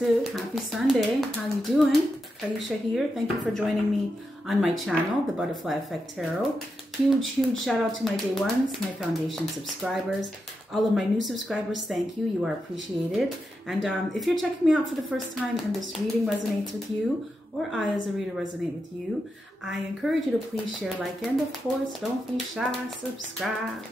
Collective, happy Sunday. How you doing? Ki-esha here. Thank you for joining me on my channel, The Butterfly Effect Tarot. Huge, huge shout out to my day ones, my foundation subscribers. All of my new subscribers, thank you. You are appreciated. And um, if you're checking me out for the first time and this reading resonates with you, or I as a reader resonate with you, I encourage you to please share, like, and of course, don't be shy, subscribe.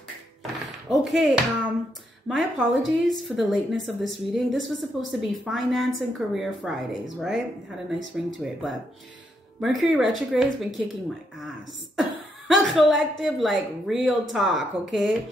Okay, um, my apologies for the lateness of this reading. This was supposed to be Finance and Career Fridays, right? It had a nice ring to it, but Mercury retrograde has been kicking my ass. Collective, like real talk, okay?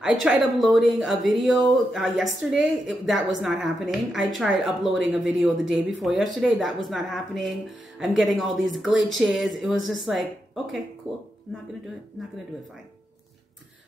I tried uploading a video uh, yesterday. It, that was not happening. I tried uploading a video the day before yesterday. That was not happening. I'm getting all these glitches. It was just like, okay, cool. I'm not going to do it. I'm not going to do it. Fine.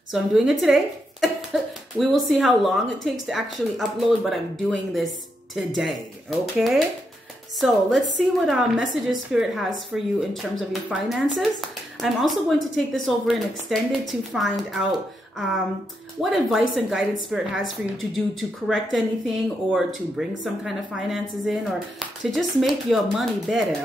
So I'm doing it today. we will see how long it takes to actually upload, but I'm doing this today, okay? So let's see what uh, messages Spirit has for you in terms of your finances. I'm also going to take this over and extend it to find out um, what advice and guidance Spirit has for you to do to correct anything or to bring some kind of finances in or to just make your money better,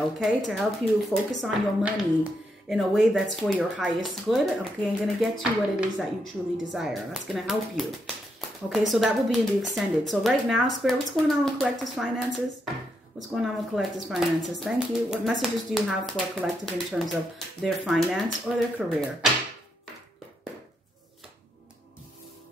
okay? To help you focus on your money in a way that's for your highest good. Okay, I'm going to get to what it is that you truly desire. That's going to help you. Okay, so that will be in the extended. So right now, Spirit, what's going on with Collective's finances? What's going on with Collective's finances? Thank you. What messages do you have for Collective in terms of their finance or their career?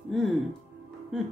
Hmm. Hmm.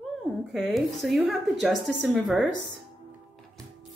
Oh, okay, so you have the justice in reverse.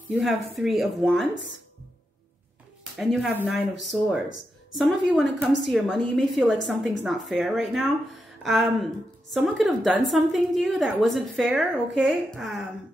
You have three of wands. And you have nine of swords. Some of you, when it comes to your money, you may feel like something's not fair right now. Um, someone could have done something to you that wasn't fair, okay? Um,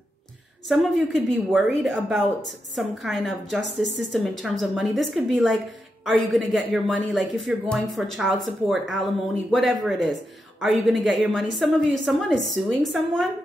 some of you could be worried about some kind of justice system in terms of money. This could be like, are you going to get your money? Like if you're going for child support, alimony, whatever it is, are you going to get your money? Some of you, someone is suing someone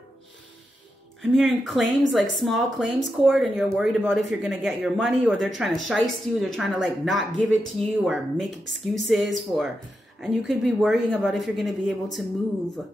I'm hearing claims like small claims court and you're worried about if you're going to get your money or they're trying to shice you. They're trying to like not give it to you or make excuses for, and you could be worrying about if you're going to be able to move.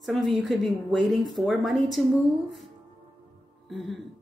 Some of you could be waiting for money to move. Mm -hmm.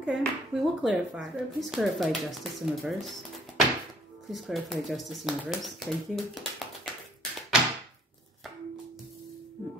Okay, we will clarify. Please clarify justice in reverse. Please clarify justice in reverse. Thank you. Hmm.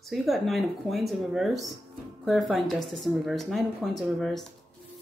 So you got nine of coins in reverse, clarifying justice in reverse, nine of coins in reverse,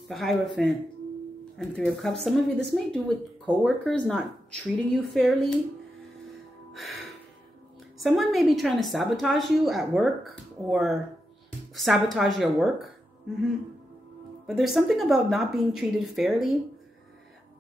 the Hierophant, and three of cups. Some of you, this may do with coworkers not treating you fairly. Someone may be trying to sabotage you at work or sabotage your work. Mm-hmm. But there's something about not being treated fairly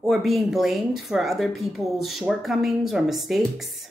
or being blamed for other people's shortcomings or mistakes.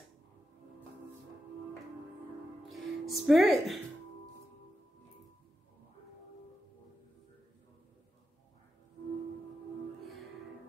Spirit.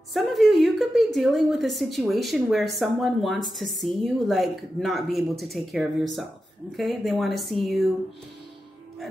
Some of you, you could be dealing with a situation where someone wants to see you like not be able to take care of yourself. Okay. They want to see you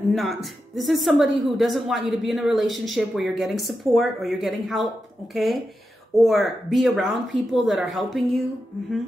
not this is somebody who doesn't want you to be in a relationship where you're getting support or you're getting help okay or be around people that are helping you mm -hmm.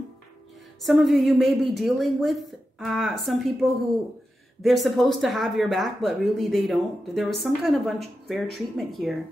some of you you may be dealing with uh, some people who they're supposed to have your back but really they don't there was some kind of unfair treatment here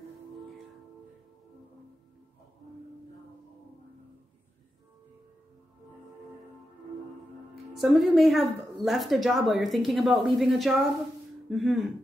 Some of you may have left a job or you're thinking about leaving a job. Mm-hmm.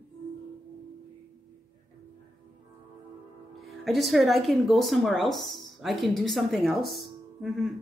I just heard I can go somewhere else. I can do something else. Mm-hmm.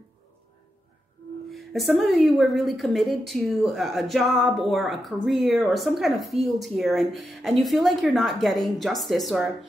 And some of you were really committed to a, job or a career or some kind of field here, and, and you feel like you're not getting justice, or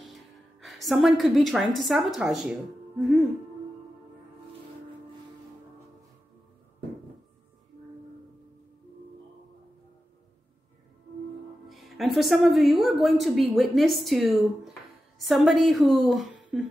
someone could be trying to sabotage you. Mm-hmm. And for some of you, you are going to be witness to somebody who,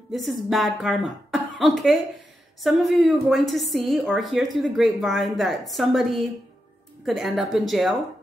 this is bad karma, okay? Some of you, you're going to see or hear through the grapevine that somebody could end up in jail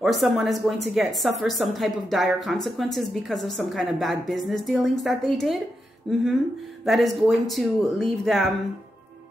or someone is going to get suffer some type of dire consequences because of some kind of bad business dealings that they did. Mm -hmm. That is going to leave them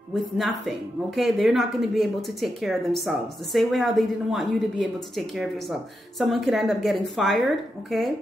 with nothing. Okay, they're not going to be able to take care of themselves. The same way how they didn't want you to be able to take care of yourself. Someone could end up getting fired. Okay,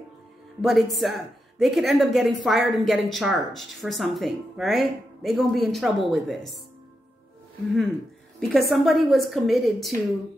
but it's uh, they could end up getting fired and getting charged for something. Right? They're gonna be in trouble with this. Mm -hmm. Because somebody was committed to.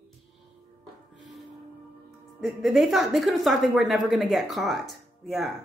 They, they thought they could have thought they were never going to get caught. Yeah.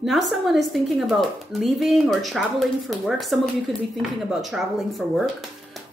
Now someone is thinking about leaving or traveling for work. Some of you could be thinking about traveling for work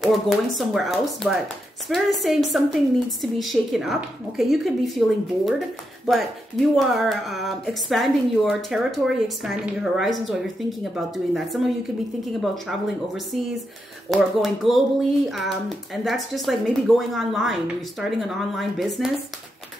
or going somewhere else, but Spirit is saying something needs to be shaken up. Okay, you could be feeling bored, but you are um, expanding your territory, expanding your horizons, or you're thinking about doing that. Some of you could be thinking about traveling overseas or going globally, um, and that's just like maybe going online. You're starting an online business.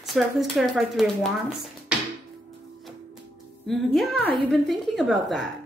Spirit, please clarify Three of Wands. Mm -hmm. Yeah, you've been thinking about that.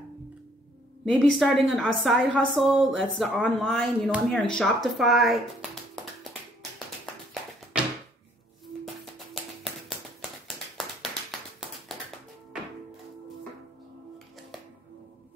Maybe starting an, a side hustle. That's the online. You know, I'm hearing Shopify.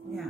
Yeah.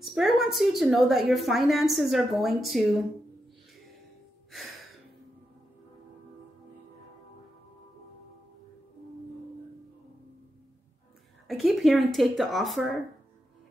Spirit wants you to know that your finances are going to take the offer.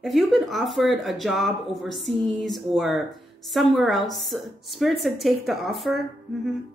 If you've been offered a job overseas or somewhere else, Spirit said take the offer because mm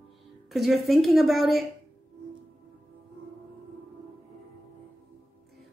-hmm. you're thinking about it.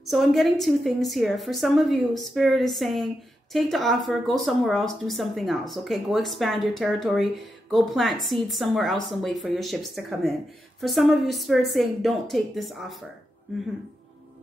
So I'm getting two things here. For some of you, Spirit is saying, take the offer, go somewhere else, do something else. Okay, go expand your territory, go plant seeds somewhere else and wait for your ships to come in. For some of you, Spirit saying, don't take this offer. Mm -hmm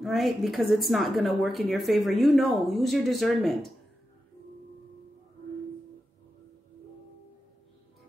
right? Because it's not going to work in your favor. You know, use your discernment.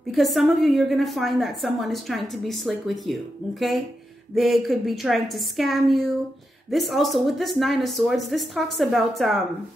Because some of you, you're going to find that someone is trying to be slick with you, okay? They could be trying to scam you. This also, with this Nine of Swords, this talks about, um,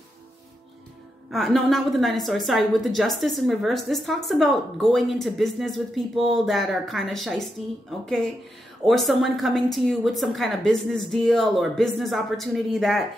uh, no, not with the Nine of Swords, sorry, with the Justice in reverse. This talks about going into business with people that are kind of shisty, okay? Or someone coming to you with some kind of business deal or business opportunity that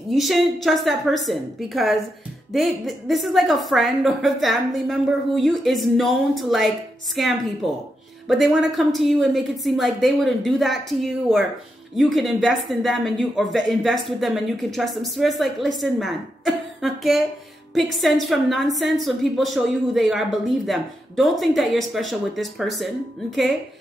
you shouldn't trust that person because they this is like a friend or a family member who you is known to like scam people. But they want to come to you and make it seem like they wouldn't do that to you or you can invest in them and you or invest with them and you can trust them. So it's like listen man okay? Pick sense from nonsense when people show you who they are believe them. Don't think that you're special with this person okay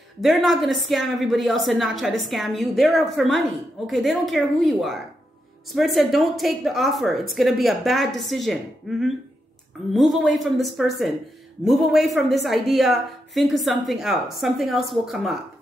they're not going to scam everybody else and not try to scam you. They're out for money. Okay. They don't care who you are. Spirit said, don't take the offer. It's going to be a bad decision. Mm -hmm. Move away from this person. Move away from this idea. Think of something else. Something else will come up.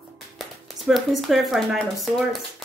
Spirit, please clarify Nine of Swords.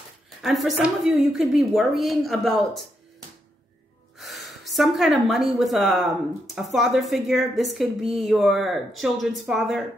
And for some of you, you could be worrying about some kind of money with um, a father figure. This could be your children's father.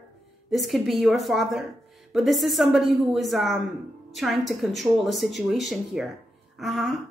This could be your father. But this is somebody who is um, trying to control a situation here. Uh-huh.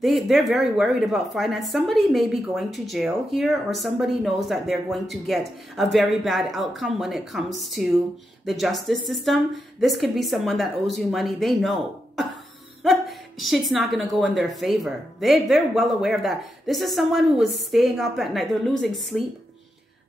They, they're very worried about finance. Somebody may be going to jail here or somebody knows that they're going to get a very bad outcome when it comes to the justice system. This could be someone that owes you money. They know. Shit's not going to go in their favor. They, they're well aware of that. This is someone who is staying up at night. They're losing sleep.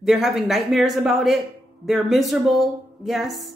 They're having nightmares about it. They're miserable. Yes.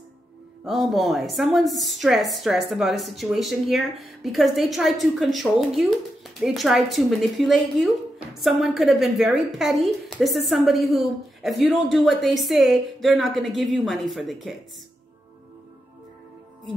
Oh boy, someone's stressed, stressed about a situation here because they tried to control you. They tried to manipulate you. Someone could have been very petty. This is somebody who, if you don't do what they say, they're not going to give you money for the kids.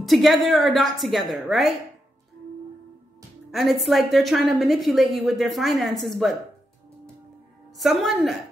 Together or not together, right? And it's like they're trying to manipulate you with their finances, but someone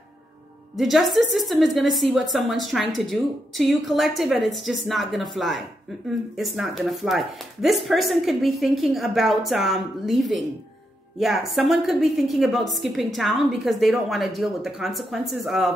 the justice system is going to see what someone's trying to do to you collective and it's just not going to fly mm -mm, it's not going to fly this person could be thinking about um, leaving yeah someone could be thinking about skipping town because they don't want to deal with the consequences of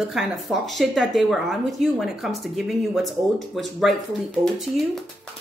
the kind of fuck shit that they were on with you when it comes to giving you what's owed what's rightfully owed to you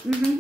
mm -hmm.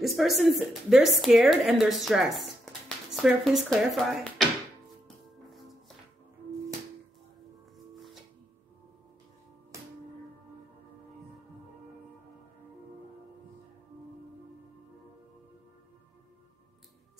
This person's, they're scared and they're stressed. Spirit, please clarify.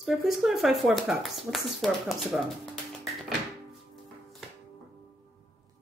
Spirit, please clarify Four of Cups. What's this Four of Cups about?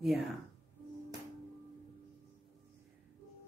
Yeah.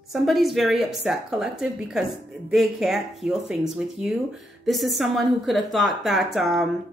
Somebody's very upset, collective, because they can't heal things with you. This is someone who could have thought that um,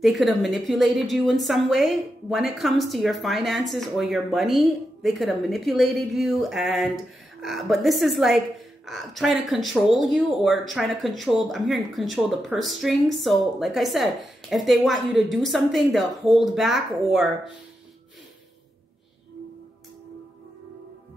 they could have manipulated you in some way. When it comes to your finances or your money, they could have manipulated you. And, uh, but this is like, uh, trying to control you or trying to control, I'm hearing control the purse strings. So like I said, if they want you to do something, they'll hold back or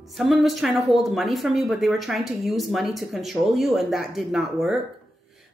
someone was trying to hold money from you, but they were trying to use money to control you and that did not work.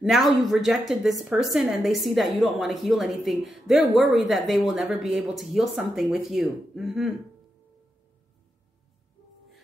Now you've rejected this person and they see that you don't want to heal anything. They're worried that they will never be able to heal something with you. Mm -hmm.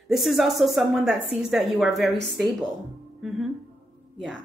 This is also someone that sees that you are very stable. Mm -hmm. Yeah.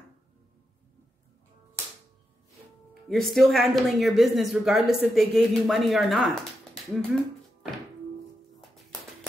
You're still handling your business regardless if they gave you money or not. Mm -hmm.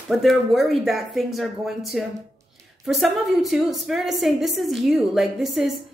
But they're worried that things are going to... For some of you too, Spirit is saying this is you. Like this is...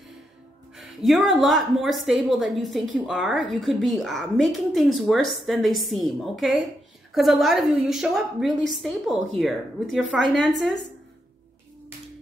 You're a lot more stable than you think you are. You could be uh, making things worse than they seem, okay? Because a lot of you, you show up really stable here with your finances.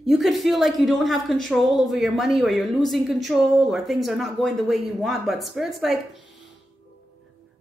You could feel like you don't have control over your money or you're losing control or things are not going the way you want. But Spirit's like,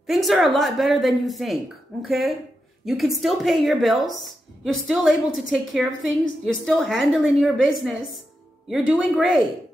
things are a lot better than you think, okay? You can still pay your bills. You're still able to take care of things. You're still handling your business. You're doing great.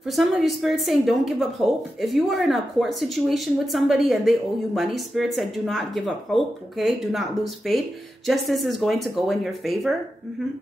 For some of you, Spirit's saying, don't give up hope. If you are in a court situation with somebody and they owe you money, Spirit said, do not give up hope, okay? Do not lose faith. Justice is going to go in your favor. Mm -hmm.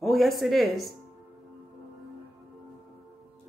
Oh, yes, it is.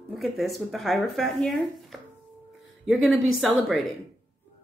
Look at this with the Hierophant here. You're going to be celebrating.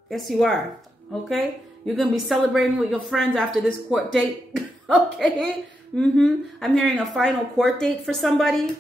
Yes, you are. Okay? You're going to be celebrating with your friends after this court date. okay? Mm-hmm. I'm hearing a final court date for somebody.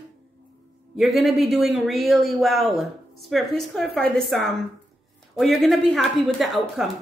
You're going to be doing really well. Spirit, please clarify this, um, or you're going to be happy with the outcome.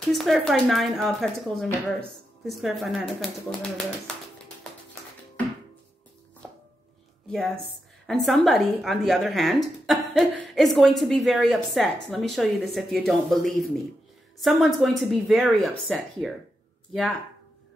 Please clarify nine uh, pentacles in reverse. Please clarify nine of pentacles in reverse. Yes. And somebody, on the other hand, is going to be very upset. Let me show you this if you don't believe me. Someone's going to be very upset here. Yeah.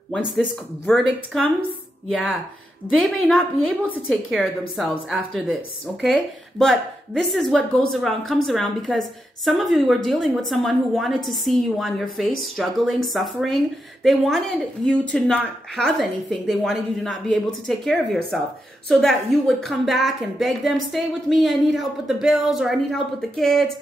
Once this verdict comes, yeah they may not be able to take care of themselves after this, okay? But this is what goes around, comes around because some of you were dealing with someone who wanted to see you on your face, struggling, suffering. They wanted you to not have anything. They wanted you to not be able to take care of yourself so that you would come back and beg them, stay with me. I need help with the bills or I need help with the kids.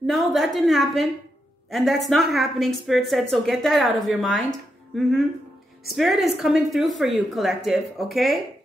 No, that didn't happen. And that's not happening, Spirit said. So get that out of your mind. Mm-hmm. Spirit is coming through for you, collective, okay?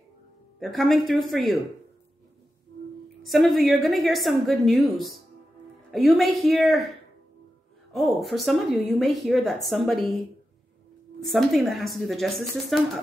They're coming through for you. Some of you, you're going to hear some good news. You may hear, oh, for some of you, you may hear that somebody, something that has to do with the justice system. Uh,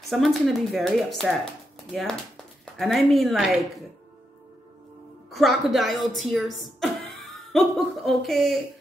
someone's going to be very upset. Yeah. And I mean like crocodile tears. okay.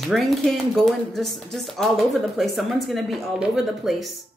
Drinking, going just just all over the place. Someone's going to be all over the place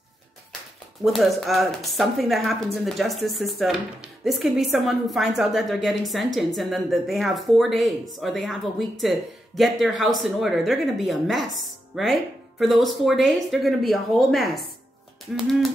with a uh, something that happens in the justice system. This could be someone who finds out that they're getting sentenced and then that they have four days or they have a week to get their house in order. They're going to be a mess, right? For those four days, they're going to be a whole mess. Mm -hmm.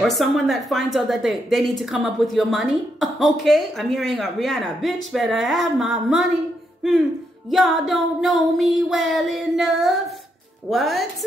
Or someone that finds out that they, they need to come up with your money. Okay, I'm hearing a Rihanna, bitch better have my money. Hmm, y'all don't know me well enough. What?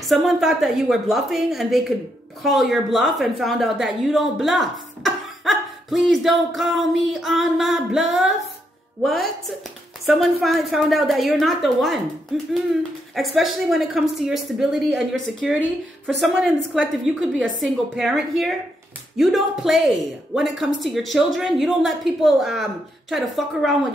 Someone thought that you were bluffing and they could call your bluff and found out that you don't bluff. Please don't call me on my bluff. What? Someone find, found out that you're not the one. Mm-mm. Especially when it comes to your stability and your security. For someone in this collective, you could be a single parent here. You don't play when it comes to your children. You don't let people um, try to fuck around with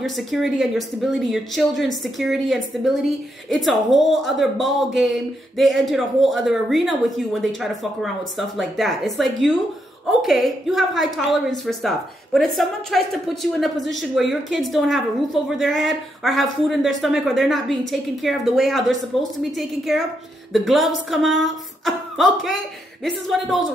your security and your stability, your children's security and stability. It's a whole other ball game. They entered a whole other arena with you when they try to fuck around with stuff like that. It's like you okay, you have high tolerance for stuff. But if someone tries to put you in a position where your kids don't have a roof over their head or have food in their stomach or they're not being taken care of the way how they're supposed to be taken care of, the gloves come off. okay? This is one of those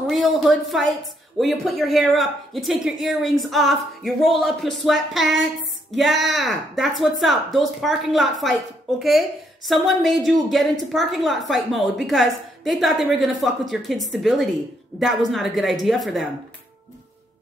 real hood fights where you put your hair up, you take your earrings off, you roll up your sweatpants. Yeah, that's what's up. Those parking lot fights, okay? Someone made you get into parking lot fight mode because they thought they were going to fuck with your kid's stability. That was not a good idea for them.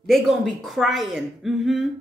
They going to be crying. Mm-hmm.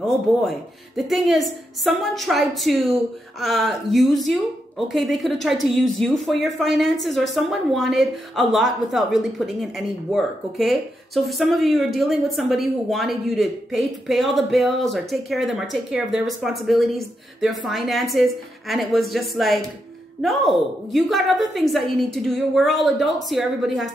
Oh boy. The thing is, someone tried to uh, use you Okay, they could have tried to use you for your finances or someone wanted a lot without really putting in any work, okay? So for some of you, you're dealing with somebody who wanted you to pay, pay all the bills or take care of them or take care of their responsibilities, their finances. And it was just like, no, you got other things that you need to do. You're, we're all adults here. Everybody has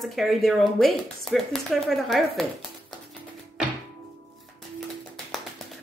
to carry their own weight. Spirit, please clarify the Hierophant.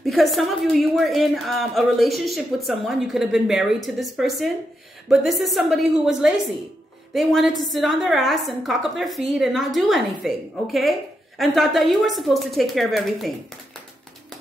Because some of you, you were in um, a relationship with someone. You could have been married to this person but this is somebody who was lazy. They wanted to sit on their ass and cock up their feet and not do anything, okay? And thought that you were supposed to take care of everything.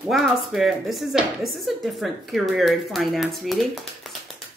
Wow, Spirit, this is a this is a different career in finance reading.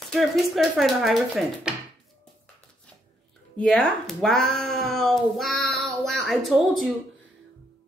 Spirit, please clarify the Hierophant. Yeah? Wow, wow, wow. I told you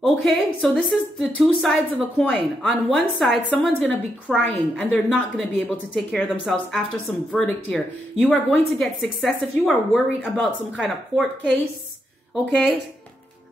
Okay, so this is the two sides of a coin. On one side, someone's going to be crying and they're not going to be able to take care of themselves after some verdict here. You are going to get success if you are worried about some kind of court case, okay,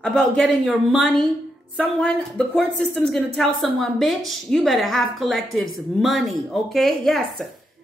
about getting your money. Someone, the court system's going to tell someone, bitch, you better have collectives money, okay? Yes,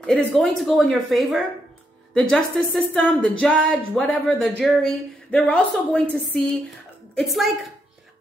it is going to go in your favor. The justice system, the judge, whatever, the jury, they're also going to see, it's like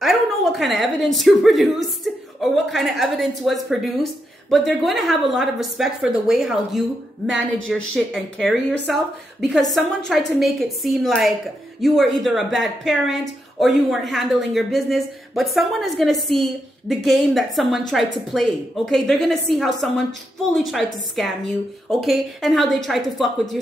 I don't know what kind of evidence you produced or what kind of evidence was produced, but they're going to have a lot of respect for the way how you manage your shit and carry yourself because someone tried to make it seem like you were either a bad parent or you weren't handling your business, but someone is going to see the game that someone tried to play, okay? They're going to see how someone fully tried to scam you, okay? And how they tried to fuck with your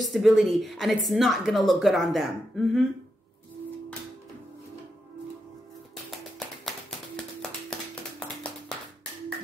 stability and it's not going to look good on them. Mm-hmm.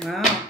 Wow.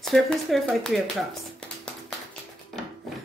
Spirit, please clarify Three of Cups.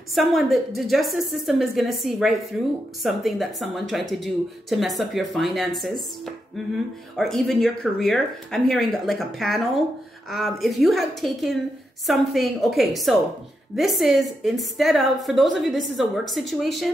Someone, the, the justice system is going to see right through something that someone tried to do to mess up your finances. Mm -hmm. Or even your career. I'm hearing like a panel. Um, if you have taken something, okay, so this is instead of, for those of you, this is a work situation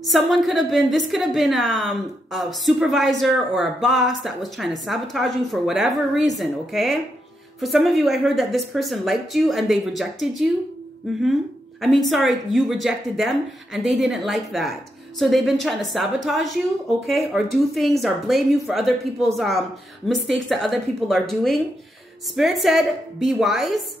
someone could have been this could have been um, a supervisor or a boss that was trying to sabotage you for whatever reason okay? For some of you i heard that this person liked you and they rejected you. Mm-hmm. i mean sorry you rejected them and they didn't like that. So they've been trying to sabotage you okay or do things or blame you for other people's um mistakes that other people are doing. Spirit said be wise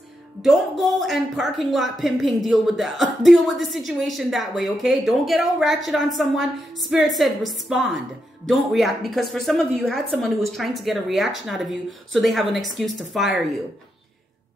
don't go and parking lot pimping deal with that deal with the situation that way okay? Don't get all ratchet on someone. Spirit said respond. Don't react. Because for some of you you had someone who was trying to get a reaction out of you so they have an excuse to fire you.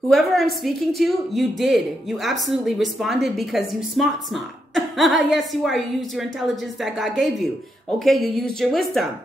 Whoever i'm speaking to you did. You absolutely responded because you smart smart. Yes you are. You used your intelligence that god gave you. Okay you used your wisdom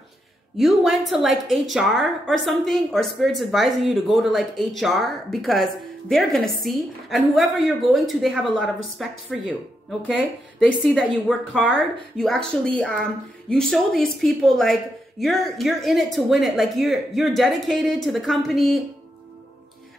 you went to like hr or something or spirits advising you to go to like hr because they're going to see. And whoever you're going to, they have a lot of respect for you. Okay. They see that you work hard. You actually, um, you show these people like you're, you're in it to win it. Like you're, you're dedicated to the company.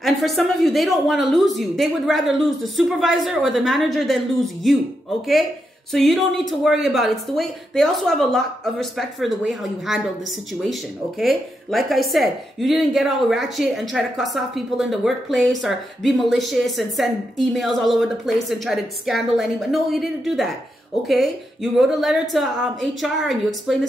And for some of you, they don't want to lose you. They would rather lose the supervisor or the manager than lose you. Okay. So you don't need to worry about it. It's the way they also have a lot of respect for the way how you handled the situation. Okay. Like I said, you didn't get all ratchet and try to cuss off people in the workplace or be malicious and send emails all over the place and try to scandal anyone. No, you didn't do that. Okay. You wrote a letter to um, HR and you explained the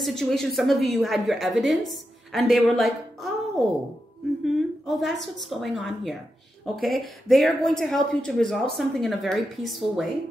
situation. Some of you, you had your evidence and they were like, oh, mm -hmm. oh, that's what's going on here. Okay. They are going to help you to resolve something in a very peaceful way.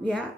Yeah.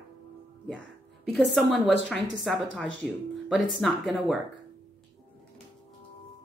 Because someone was trying to sabotage you, but it's not going to work.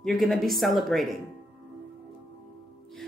You're going to be celebrating.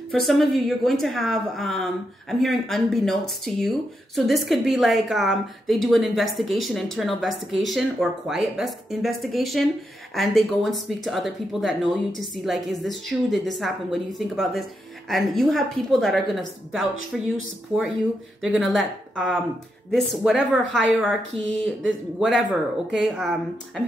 For some of you, you're going to have, um, I'm hearing unbeknownst to you. So this could be like um, they do an investigation, internal investigation or quiet investigation. And they go and speak to other people that know you to see like, is this true? Did this happen? What do you think about this? And you have people that are going to vouch for you, support you. They're going to let um, this, whatever hierarchy, this, whatever, okay? Um, I'm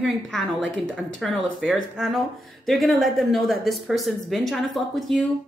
hearing panel, like an internal affairs panel. They're going to let them know that this person's been trying to fuck with you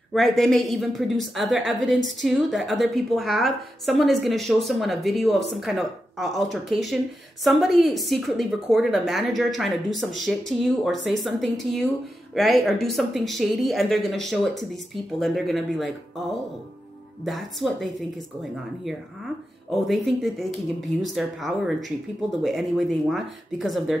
right? They may even produce other evidence too that other people have. Someone is going to show someone a video of some kind of uh, altercation. Somebody secretly recorded a manager trying to do some shit to you or say something to you, right? Or do something shady and they're going to show it to these people and they're going to be like, oh, that's what they think is going on here, huh? Oh, they think that they can abuse their power and treat people the way any way they want because of their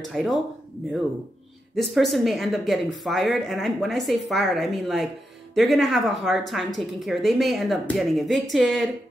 title? No. This person may end up getting fired. And I, when I say fired, I mean like they're going to have a hard time taking care. They may end up getting evicted.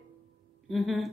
Mm-hmm.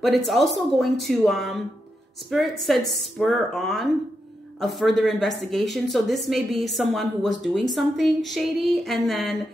But it's also going to, um, Spirit said spur on a further investigation. So this may be someone who was doing something shady and then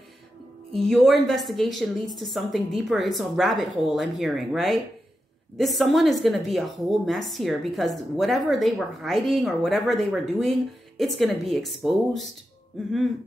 your investigation leads to something deeper. It's a rabbit hole I'm hearing, right? This someone is going to be a whole mess here because whatever they were hiding or whatever they were doing it's going to be exposed. Mm-hmm.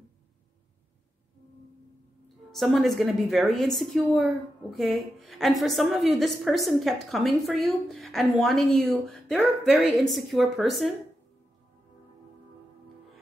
Someone is going to be very insecure, okay? And for some of you, this person kept coming for you and wanting you. They're a very insecure person.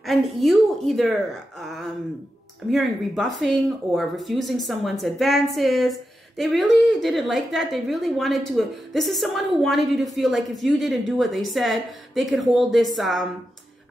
And you either, um, I'm hearing rebuffing or refusing someone's advances. They really didn't like that. They really wanted to. This is someone who wanted you to feel like if you didn't do what they said, they could hold this um,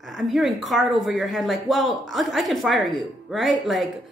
I'm hearing card over your head like, well, I, I can fire you, right? Like,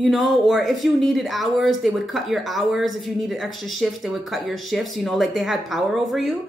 you know, or if you needed hours, they would cut your hours. If you needed extra shifts, they would cut your shifts, you know, like they had power over you.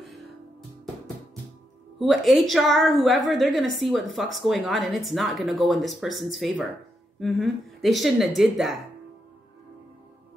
Who HR, whoever, they're going to see what the fuck's going on and it's not going to go in this person's favor. Mm-hmm. They shouldn't have did that.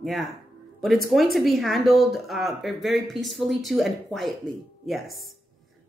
Yeah. But it's going to be handled uh, very peacefully too and quietly. Yes.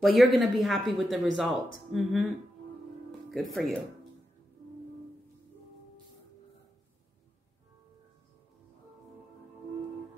But you're going to be happy with the result. Mm-hmm. Good for you.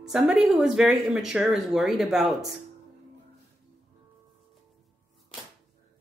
Somebody who is very immature is worried about.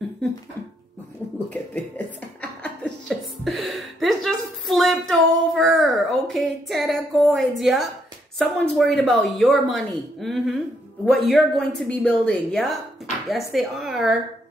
Look at this. this just this just flipped over. Okay, ten of coins. Yep. Someone's worried about your money. Mm-hmm. What you're going to be building. Yep. Yes, they are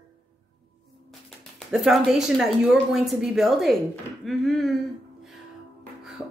the foundation that you're going to be building. Mm-hmm.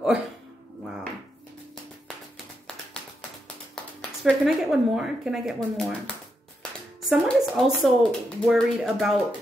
Or, wow. Spirit, can I get one more? Can I get one more? Someone is also worried about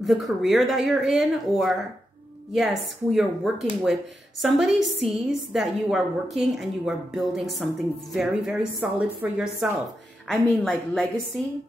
the career that you're in or, yes, who you're working with. Somebody sees that you are working and you are building something very, very solid for yourself. I mean like legacy,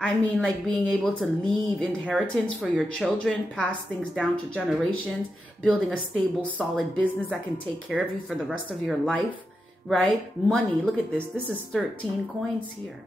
I mean, like being able to leave inheritance for your children, pass things down to generations, building a stable, solid business that can take care of you for the rest of your life, right? Money, look at this. This is 13 coins here.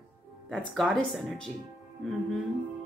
That's goddess energy. Mm-hmm.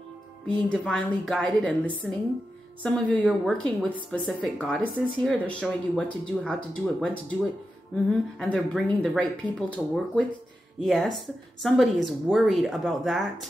Being divinely guided and listening. Some of you, you're working with specific goddesses here. They're showing you what to do, how to do it, when to do it. Mm-hmm. And they're bringing the right people to work with. Yes, somebody is worried about that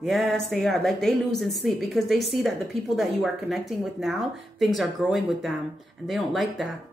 Yes, they are. Like they lose in sleep because they see that the people that you are connecting with now, things are growing with them and they don't like that.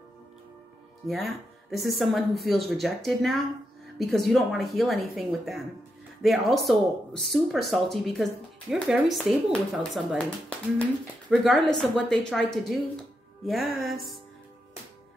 Yeah. This is someone who feels rejected now because you don't want to heal anything with them. They're also super salty because you're very stable without somebody, mm-hmm. regardless of what they tried to do. Yes.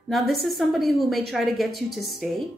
Now, this is somebody who may try to get you to stay.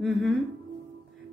Mm-hmm.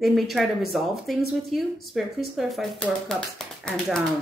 They may try to resolve things with you. Spirit, please clarify Four of Cups and um,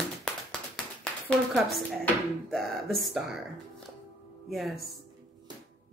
Four of Cups and uh, the Star. Yes.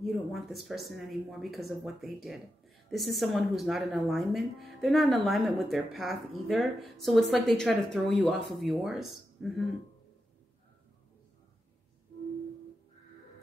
You don't want this person anymore because of what they did. This is someone who's not in alignment. They're not in alignment with their path either. So it's like they try to throw you off of yours. Mm -hmm.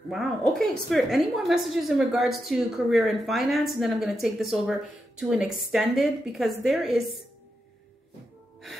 Wow. Okay, Spirit, any more messages in regards to career and finance? And then I'm going to take this over to an extended because there is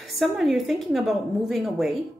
someone you're thinking about moving away.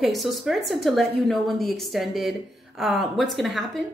Okay, so Spirit said to let you know when the extended, uh, what's going to happen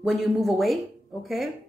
when you move away, okay?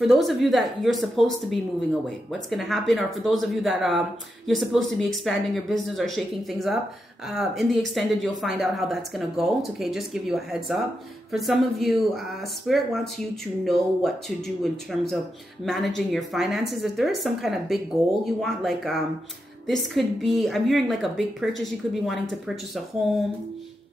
for those of you that you're supposed to be moving away, what's going to happen? Or for those of you that um, you're supposed to be expanding your business or shaking things up, uh, in the extended, you'll find out how that's going to go. It's okay. Just give you a heads up. For some of you, uh, Spirit wants you to know what to do in terms of managing your finances. If there is some kind of big goal you want, like um, this could be, I'm hearing like a big purchase. You could be wanting to purchase a home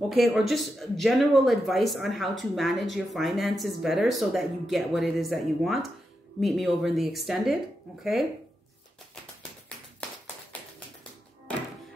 okay? Or just general advice on how to manage your finances better so that you get what it is that you want. Meet me over in the extended, okay?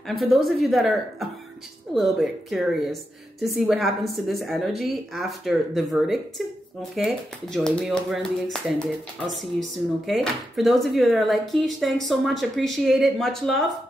And for those of you that are just a little bit curious to see what happens to this energy after the verdict, okay? Join me over in the extended. I'll see you soon, okay? For those of you that are like, Keish, thanks so much. Appreciate it. Much love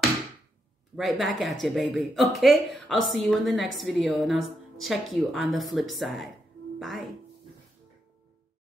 right back at you, baby. Okay? I'll see you in the next video and I'll check you on the flip side. Bye.